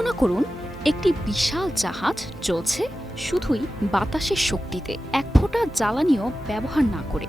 কল্পনা করুন, একটি বিশাল জাহাজ চলছে শুধুই বাতাসের শক্তিতে, এক ফোঁটা জ্বালানিও ব্যবহার না করে।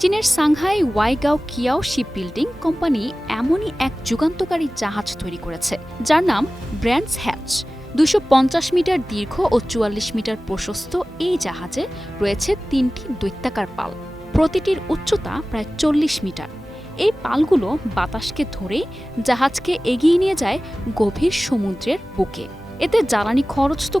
চীনের Shanghai Waigaoqiao ship building company এমনই এক যুগান্তকারী জাহাজ তৈরি করেছে, যার নাম ব্র্যান্ডস হ্যাচ। দুশো পঞ্চাশ মিটার দীর্ঘ ও চুয়াল্লিশ মিটার প্রশস্ত এই জাহাজে রয়েছে তিনটি দৈত্যাকার পাল। প্রতিটির উচ্চতা প্রায় চল্লিশ মিটার। এই পালগুলো বাতাসকে ধরে জাহাজকে এগিয়ে নিয়ে যায় গভীর সমুদ্রের বুকে। এতে জ্বালানি খরচ তো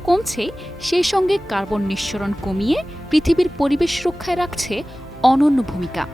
কমছেই, সেই সঙ্গে কার্বন নিঃসরণ কমিয়ে পৃথিবীর পরিবেশ রক্ষায় রাখছে অনন্য ভূমিকা।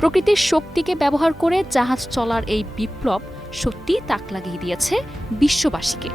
প্রকৃতির শক্তিকে ব্যবহার করে জাহাজ চলার এই বিপ্লব সত্যি তাক লাগিয়ে দিয়েছে বিশ্ববাসীকে।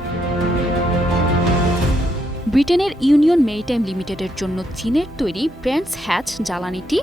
ব্রিটেনের ইউনিয়ন মেরিটাইম লিমিটেডের জন্য চীনের তৈরি ব্র্যান্ডস হ্যাচ জ্বালানিটি,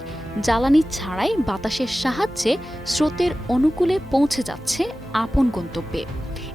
জ্বালানি ছাড়াই বাতাসের সাহায্যে স্রোতের অনুকূলে পৌঁছে যাচ্ছে আপন গন্তব্যে।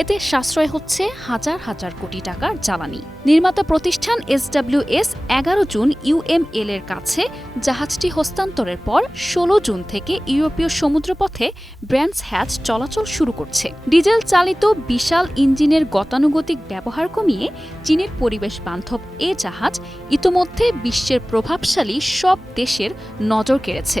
এতে সাশ্রয় হচ্ছে হাজার হাজার কোটি টাকার জ্বালানি। নির্মাতা প্রতিষ্ঠান এসডব্লিউএস এগারো জুন ইউএমএল এর কাছে জাহাজটি হস্তান্তরের পর ষোলো জুন থেকে ইউরোপীয় সমুদ্রপথে ব্র্যান্ডস হ্যাচ চলাচল শুরু করছে। ডিজেল চালিত বিশাল ইঞ্জিনের গতানুগতিক ব্যবহার কমিয়ে চীনের পরিবেশ বান্ধব এ জাহাজ ইতোমধ্যে বিশ্বের প্রভাবশালী সব দেশের নজর কেড়েছে।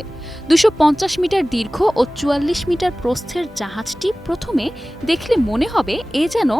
দুশো মিটার দীর্ঘ ও চুয়াল্লিশ মিটার প্রস্থের জাহাজটি প্রথমে দেখলে মনে হবে এ যেন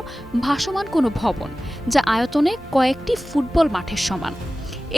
ভাসমান কোনো ভবন, যা আয়তনে কয়েকটি ফুটবল মাঠের সমান।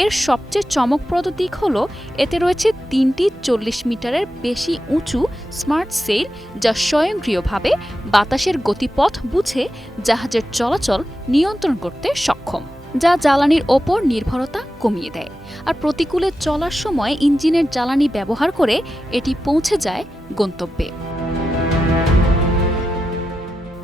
এর সবচেয়ে চমকপ্রদ দিক হল, এতে রয়েছে তিনটি চল্লিশ মিটারের বেশি উঁচু স্মার্ট সেল, যা স্বয়ংক্রিয়ভাবে বাতাসের গতিপথ বুঝে জাহাজের চলাচল নিয়ন্ত্রণ করতে সক্ষম, যা জ্বালানির ওপর নির্ভরতা কমিয়ে দেয়। আর প্রতিকূলে চলার সময় ইঞ্জিনের জ্বালানি ব্যবহার করে এটি পৌঁছে যায় গন্তব্যে।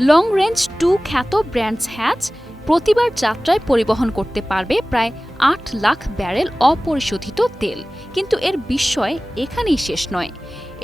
লং রেঞ্জ টু খ্যাত ব্র্যান্ডস হ্যাচ প্রতিবার যাত্রায় পরিবহন করতে পারবে প্রায় আট লাখ ব্যারেল অপরিশোধিত তেল। কিন্তু এর বিস্ময় এখানেই শেষ নয়।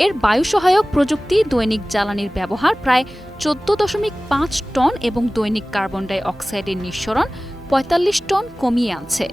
এর বায়ু সহায়ক প্রযুক্তি দৈনিক জ্বালানির ব্যবহার প্রায় চোদ্দ দশমিক পাঁচ টন এবং দৈনিক কার্বন ডাই অক্সাইডের নিঃসরণ পঁয়তাল্লিশ টন কমিয়ে আনছে।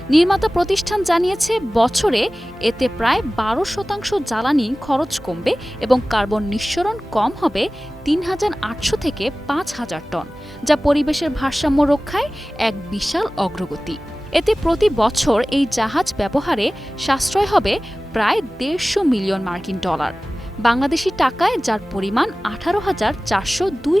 নির্মাতা প্রতিষ্ঠান জানিয়েছে, বছরে এতে প্রায় বারো শতাংশ জ্বালানি খরচ কমবে এবং কার্বন নিঃসরণ কম হবে তিন হাজার আটশো থেকে পাঁচ হাজার টন, যা পরিবেশের ভারসাম্য রক্ষায় এক বিশাল অগ্রগতি। এতে প্রতি বছর এই জাহাজ ব্যবহারে সাশ্রয় হবে প্রায় দেড়শো মিলিয়ন মার্কিন ডলার। বাংলাদেশি টাকায় যার পরিমাণ আঠারো হাজার চারশো দুই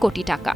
কোটি টাকা।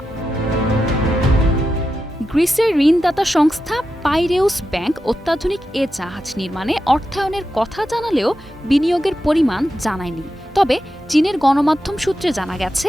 গ্রিসের ঋণদাতা সংস্থা পাইরেউস ব্যাংক অত্যাধুনিক এ জাহাজ নির্মাণে অর্থায়নের কথা জানালেও বিনিয়োগের পরিমাণ জানায়নি। তবে চীনের গণমাধ্যম সূত্রে জানা গেছে,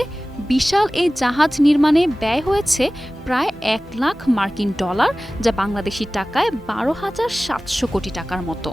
বিশাল এই জাহাজ নির্মাণে ব্যয় হয়েছে প্রায় এক লাখ মার্কিন ডলার, যা বাংলাদেশি টাকায় বারো হাজার সাতশো কোটি টাকার মতো।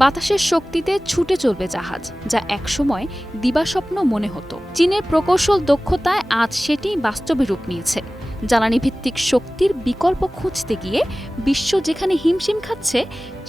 বাতাসের শক্তিতে ছুটে চলবে জাহাজ, যা একসময় দিবাস্বপ্ন মনে হতো। চীনের প্রকৌশল দক্ষতায় আজ সেটি বাস্তবে রূপ নিয়েছে। জ্বালানি ভিত্তিক শক্তির বিকল্প খুঁজতে গিয়ে বিশ্ব যেখানে হিমশিম খাচ্ছে,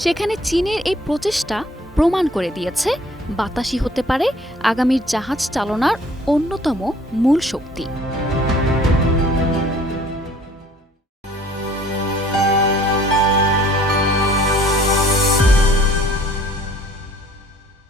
সেখানে চীনের এই প্রচেষ্টা প্রমাণ করে দিয়েছে, বাতাসই হতে পারে আগামীর জাহাজ চালনার অন্যতম মূল শক্তি।